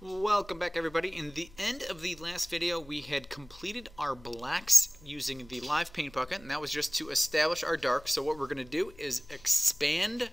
Welcome back everybody. In the end of the last video we had completed our blacks using the live paint bucket and that was just to establish our dark. So what we're going to do is expand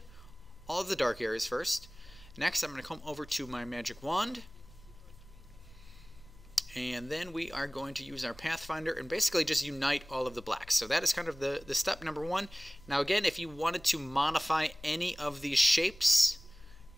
all of the dark areas first. Next I'm going to come over to my magic wand and then we are going to use our Pathfinder and basically just unite all of the blacks. So that is kind of the, the step number one. Now again, if you wanted to modify any of these shapes,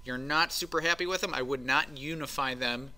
you're not super happy with them, I would not unify them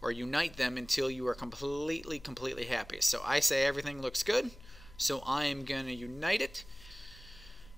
or unite them until you are completely, completely happy. So I say everything looks good, so I am going to unite it.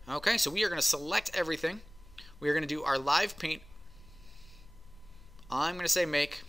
Okay, so we are going to select everything. We are going to do our live paint. I'm going to say make.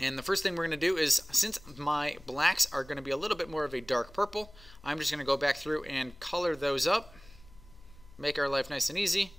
And the first thing we're going to do is, since my blacks are going to be a little bit more of a dark purple, I'm just going to go back through and color those up make our life nice and easy.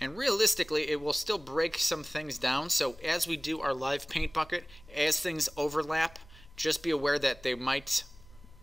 And realistically, it will still break some things down. So as we do our live paint bucket, as things overlap, just be aware that they might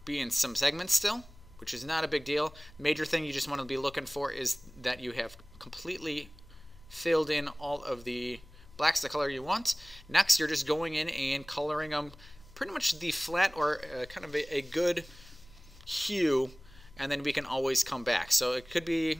be in some segments still, which is not a big deal. Major thing you just want to be looking for is that you have completely filled in all of the blacks the color you want. Next, you're just going in and coloring them pretty much the flat or uh, kind of a, a good hue and then we can always come back. So it could be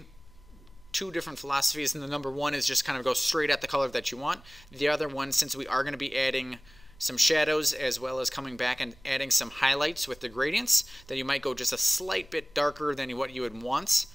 two different philosophies, and the number one is just kind of go straight at the color that you want. The other one, since we are going to be adding some shadows as well as coming back and adding some highlights with the gradients, then you might go just a slight bit darker than what you would want,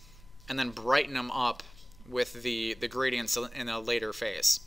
and then brighten them up with the, the gradients in a later phase.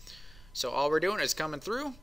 So all we're doing is coming through,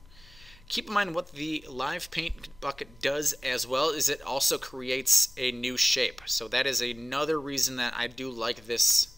Keep in mind what the live paint bucket does as well is it also creates a new shape. So that is another reason that I do like this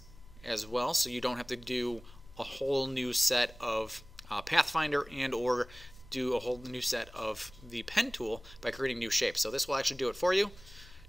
as well. So you don't have to do a whole new set of uh, Pathfinder and or do a whole new set of the pen tool by creating new shapes. So this will actually do it for you.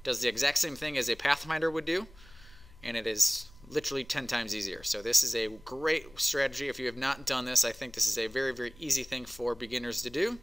Does the exact same thing as a Pathfinder would do. And it is literally 10 times easier. So this is a great strategy. If you have not done this, I think this is a very, very easy thing for beginners to do.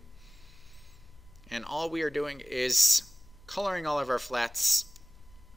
And all we are doing is coloring all of our flats.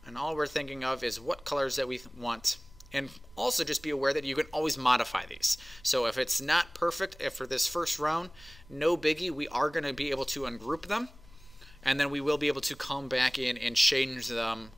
And all we're thinking of is what colors that we want. And also just be aware that you can always modify these. So if it's not perfect if for this first round, no biggie, we are going to be able to ungroup them. And then we will be able to come back in and change them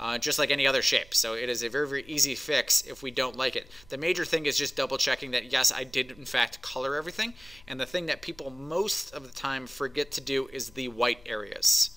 uh, just like any other shape. So it is a very, very easy fix if we don't like it. The major thing is just double checking that, yes, I did in fact color everything. And the thing that people most of the time forget to do is the white areas.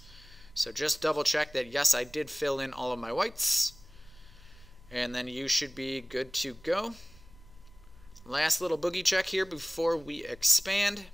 So just double check that, yes, I did fill in all of my whites. And then you should be good to go. Last little boogie check here before we expand.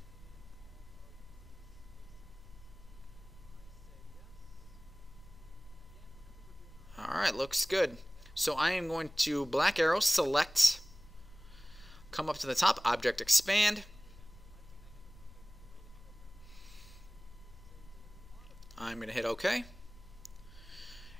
Alright, looks good. So I am going to black arrow, select, come up to the top, object expand. I'm going to hit OK.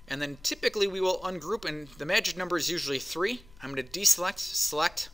And then typically we will ungroup, and the magic number is usually 3. I'm going to deselect, select,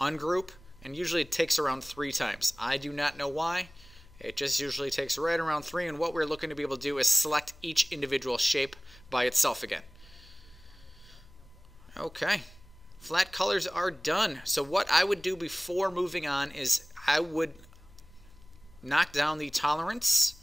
ungroup, and usually it takes around 3 times. I do not know why. It just usually takes right around 3, and what we're looking to be able to do is select each individual shape by itself again. Okay. Flat colors are done. So what I would do before moving on is I would knock down the tolerance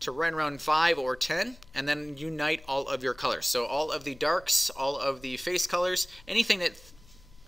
to run around 5 or 10 and then unite all of your colors. So all of the darks, all of the face colors, anything that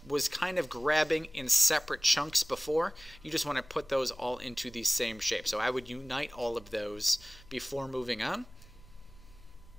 was kind of grabbing in separate chunks before, you just want to put those all into the same shape. So I would unite all of those before moving on.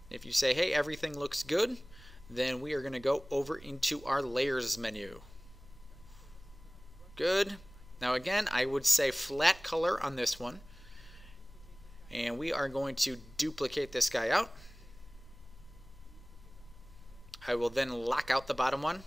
If you say, hey, everything looks good, then we are going to go over into our layers menu. Good. Now again, I would say flat color on this one. And we are going to duplicate this guy out. I will then lock out the bottom one.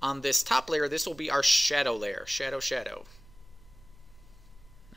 On this top layer, this will be our shadow layer. Shadow, shadow.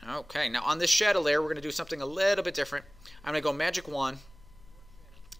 Okay, now on this shadow layer, we're going to do something a little bit different. I'm going to go Magic Wand.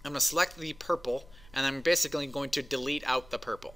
I'm going to select the purple and I'm basically going to delete out the purple.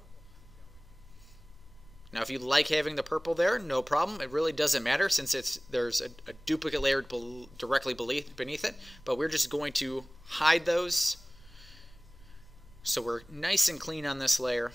Now, if you like having the purple there, no problem. It really doesn't matter since it's there's a, a duplicate layer directly beneath it. But we're just going to hide those. So we're nice and clean on this layer.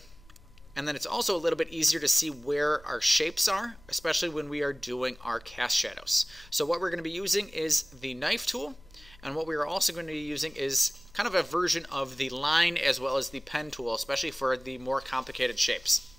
And then it's also a little bit easier to see where our shapes are, especially when we are doing our cast shadows. So what we're going to be using is the knife tool. And what we are also going to be using is kind of a version of the line as well as the pen tool, especially for the more complicated shapes.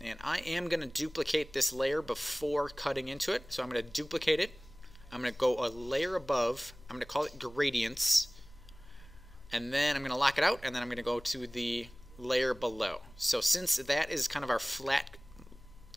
And I am going to duplicate this layer before cutting into it. So I'm going to duplicate it. I'm going to go a layer above. I'm going to call it gradients. And then I'm going to lock it out, and then I'm going to go to the layer below. So since that is kind of our flat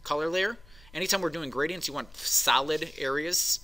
color layer, anytime we're doing gradients, you want solid areas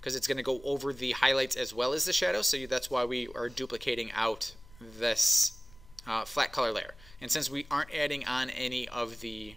because it's going to go over the highlights as well as the shadows. So that's why we are duplicating out this uh, flat color layer. And since we aren't adding on any of the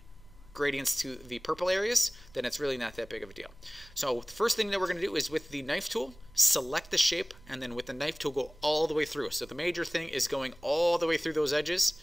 gradients to the purple areas, then it's really not that big of a deal. So the first thing that we're going to do is with the knife tool, select the shape, and then with the knife tool go all the way through. So the major thing is going all the way through those edges,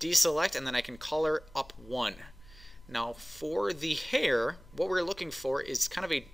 deselect, and then I can color up one. Now for the hair, what we're looking for is kind of a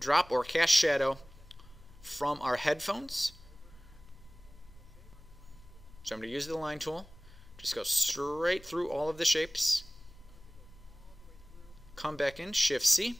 drop or cast shadow from our headphones. So I'm going to use the line tool, just go straight through all of the shapes come back in, Shift C.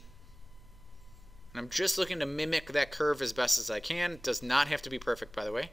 And I'm just looking to mimic that curve as best as I can. It does not have to be perfect, by the way.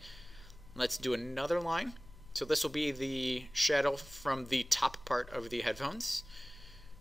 Let's do another line. So this will be the shadow from the top part of the headphones.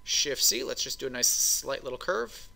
Shift C, let's just do a nice slight little curve.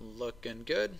Looking good.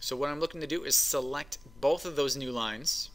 So what I'm looking to do is select both of those new lines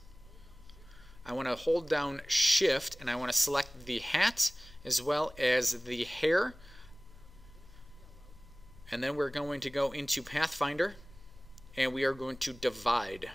I want to hold down shift and I want to select the hat as well as the hair and then we're going to go into Pathfinder and we are going to divide.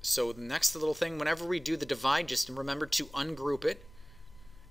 So the next little thing, whenever we do the divide, just remember to ungroup it.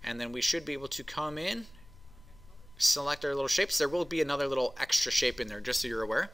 And then we should be able to come in, select our little shapes. There will be another little extra shape in there, just so you're aware.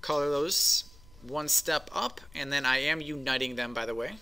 Color those one step up, and then I am uniting them, by the way.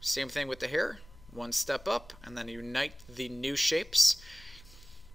Same thing with the hair. One step up, and then unite the new shapes.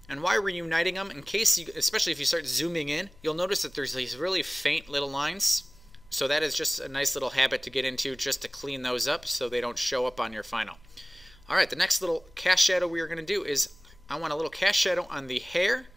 And why we're uniting them, in case you, especially if you start zooming in, you'll notice that there's these really faint little lines. So that is just a nice little habit to get into just to clean those up so they don't show up on your final. All right, the next little cast shadow we are going to do is I want a little cast shadow on the hair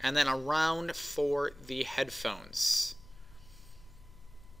and then around for the headphones.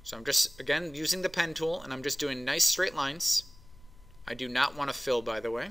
So I'm just, again, using the pen tool, and I'm just doing nice straight lines. I do not want to fill, by the way.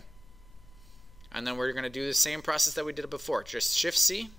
And then we're going to do the same process that we did before. Just Shift-C.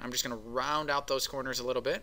I'm just going to round out those corners a little bit.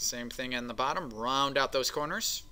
Same thing in the bottom. Round out those corners.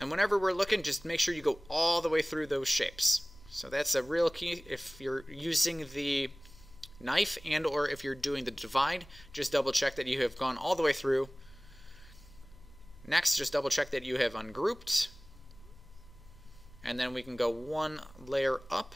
And whenever we're looking, just make sure you go all the way through those shapes. So that's a real key. If you're using the knife and or if you're doing the divide, just double check that you have gone all the way through. Next, just double check that you have ungrouped. And then we can go one layer up.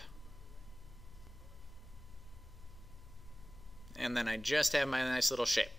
And then I just have my nice little shape.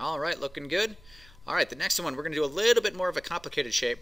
All right, looking good. All right, the next one, we're going to do a little bit more of a complicated shape.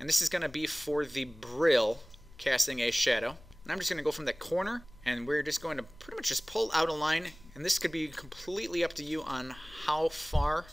And this is going to be for the brill casting a shadow. And I'm just going to go from the corner and we're just going to pretty much just pull out a line. And this could be completely up to you on how far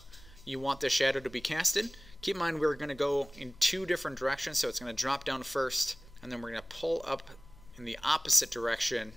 you want the shadow to be casted. Keep in mind we're going to go in two different directions. So it's going to drop down first and then we're going to pull up in the opposite direction.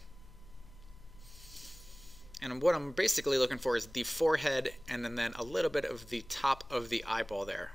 And what I'm basically looking for is the forehead and then, then a little bit of the top of the eyeball there.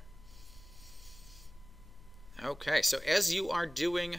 Okay, so as you are doing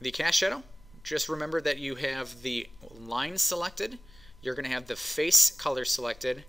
the cast shadow, just remember that you have the line selected, you're going to have the face color selected,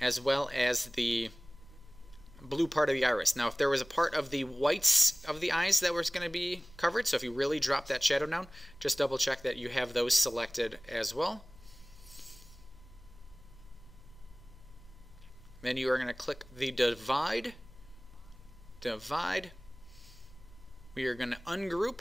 as well as the blue part of the iris. Now, if there was a part of the whites of the eyes that was going to be covered, so if you really drop that shadow down, just double check that you have those selected as well. Then you are going to click the divide. Divide. We are going to ungroup.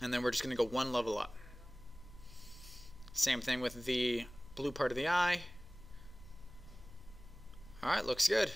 And then we're just going to go one level up. Same thing with the blue part of the eye. All right, looks good.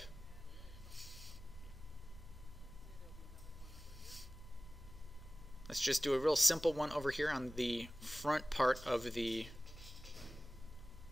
Let's just do a real simple one over here on the front part of the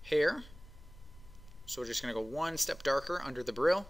hair. So we're just going to go one step darker under the brill.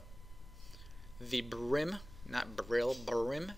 The brim, not brill, brim.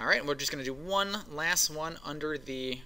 Alright, and we're just going to do one last one under the,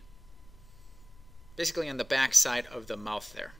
basically on the back side of the mouth there.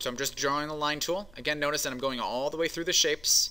So I'm just drawing the line tool. Again, notice that I'm going all the way through the shapes.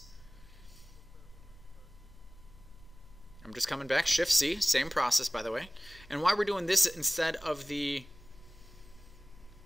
I'm just coming back, Shift C, same process by the way. And why we're doing this instead of the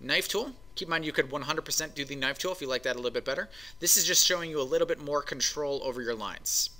knife tool, keep in mind you could 100% do the knife tool if you like that a little bit better. This is just showing you a little bit more control over your lines.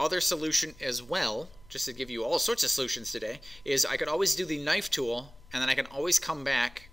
Other solution as well, just to give you all sorts of solutions today, is I could always do the knife tool and then I can always come back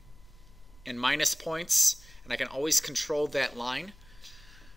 and minus points and I can always control that line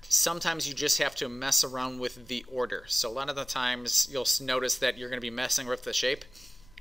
sometimes you just have to mess around with the order. So a lot of the times you'll notice that you're going to be messing with the shape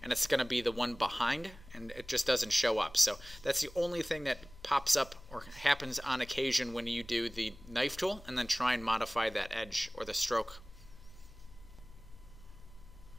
and it's going to be the one behind and it just doesn't show up. So that's the only thing that pops up or happens on occasion when you do the knife tool and then try and modify that edge or the stroke.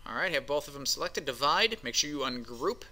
Alright, have both of them selected. Divide, make sure you ungroup.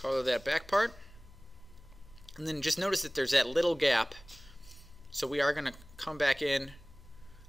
Color that back part. And then just notice that there's that little gap so we are going to come back in.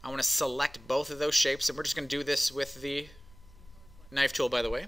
I want to select both of those shapes, and we're just going to do this with the knife tool, by the way.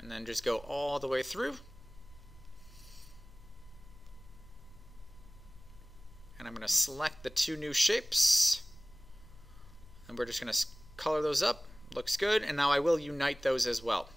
And then just go all the way through. And I'm going to select the two new shapes. And we're just going to color those up. Looks good. And now I will unite those as well.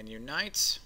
and unite.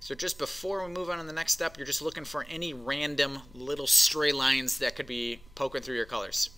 So just before we move on to the next step, you're just looking for any random little stray lines that could be poking through your colors.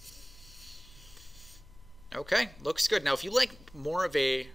Okay, looks good. Now if you like more of a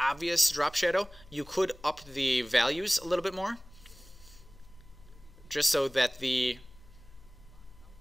obvious drop shadow, you could up the values a little bit more. Just so that the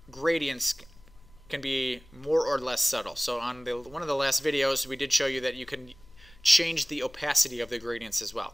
gradients can be more or less subtle. So on the, one of the last videos, we did show you that you can change the opacity of the gradients as well.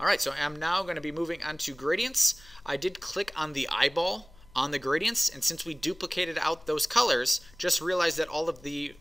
Alright, so I'm now going to be moving on to gradients. I did click on the eyeball on the gradients, and since we duplicated out those colors, just realize that all of the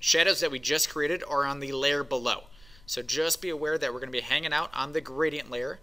shadows that we just created are on the layer below. So just be aware that we're going to be hanging out on the gradient layer.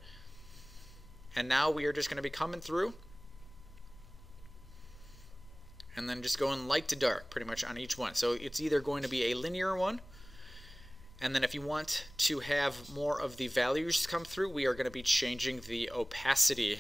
And now we are just going to be coming through and then just going light to dark pretty much on each one. So it's either going to be a linear one and then if you want to have more of the values come through, we are going to be changing the opacity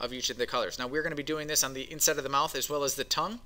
of each of the colors. Now we're going to be doing this on the inside of the mouth as well as the tongue.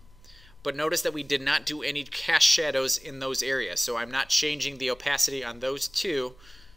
But notice that we did not do any cast shadows in those areas. So I'm not changing the opacity on those two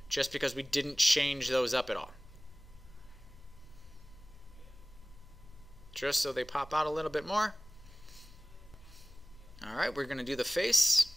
just because we didn't change those up at all. Just so they pop out a little bit more. Alright, we're going to do the face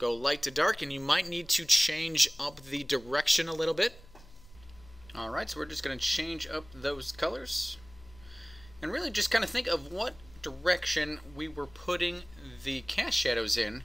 go light to dark, and you might need to change up the direction a little bit. Alright, so we're just going to change up those colors. And really just kind of think of what direction we were putting the cast shadows in.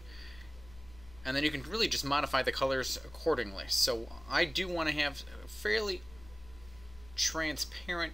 And then you can really just modify the colors accordingly. So I do want to have fairly transparent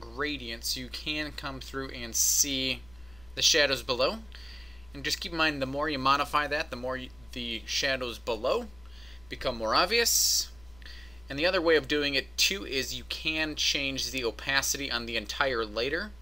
gradients so you can come through and see the shadows below. And just keep in mind, the more you modify that, the more you, the shadows below become more obvious. And the other way of doing it too is you can change the opacity on the entire layer.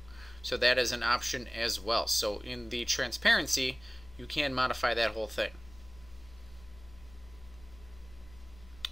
So that is an option as well. So in the transparency, you can modify that whole thing.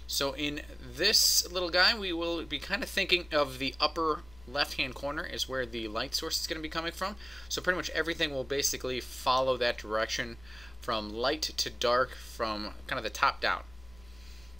So in this little guy, we will be kind of thinking of the upper left-hand corner is where the light source is going to be coming from. So pretty much everything will basically follow that direction from light to dark from kind of the top down.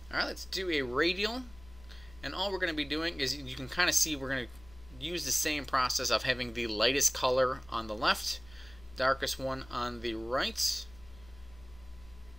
Alright, let's do a radial. And all we're going to be doing is you can kind of see we're going to use the same process of having the lightest color on the left, darkest one on the right.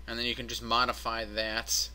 And then you can just modify that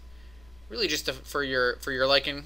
really just to, for your for your liking.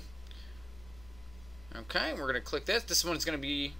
Okay, we're going to click this. This one's going to be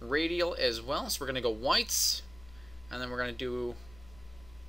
radial as well. So we're going to go whites. And then we're going to do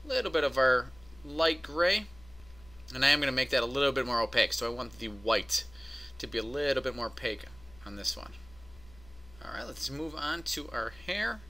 little bit of our light gray. And I am going to make that a little bit more opaque. So I want the white to be a little bit more opaque on this one. Alright, let's move on to our hair.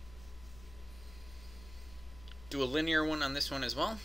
Do a linear one on this one as well.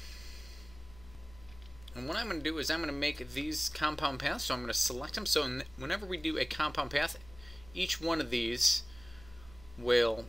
And what I'm going to do is I'm going to make these compound paths. So I'm going to select them. So whenever we do a compound path, each one of these will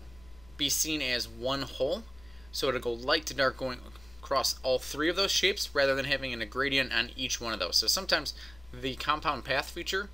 be seen as one whole. So it'll go light to dark going across all three of those shapes rather than having a gradient on each one of those. So sometimes the compound path feature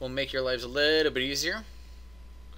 will make your lives a little bit easier.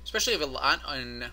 Especially if a lot on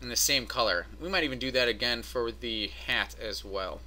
in the same color. We might even do that again for the hat as well.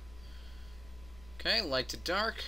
Okay, light to dark.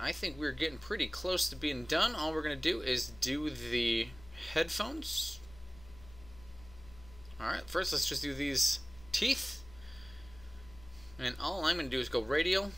I think we're getting pretty close to being done. All we're going to do is do the headphones. Alright, first let's just do these teeth. And all I'm going to do is go radial. And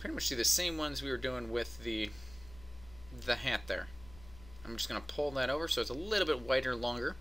pretty much do the same ones we were doing with the the hat there. I'm just going to pull that over so it's a little bit whiter, longer.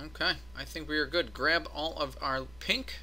Okay, I think we are good. Grab all of our pink.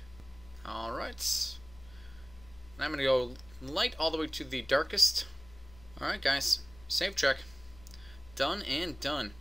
Alright. I'm going to go light all the way to the darkest. Alright guys, save check. Done and done.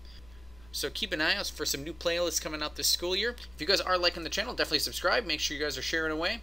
So keep an eye out for some new playlists coming out this school year. If you guys are liking the channel, definitely subscribe. Make sure you guys are sharing away.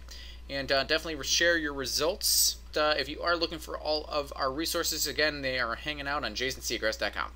And uh, definitely share your results. Uh, if you are looking for all of our resources, again, they are hanging out on jasonsecrest.com.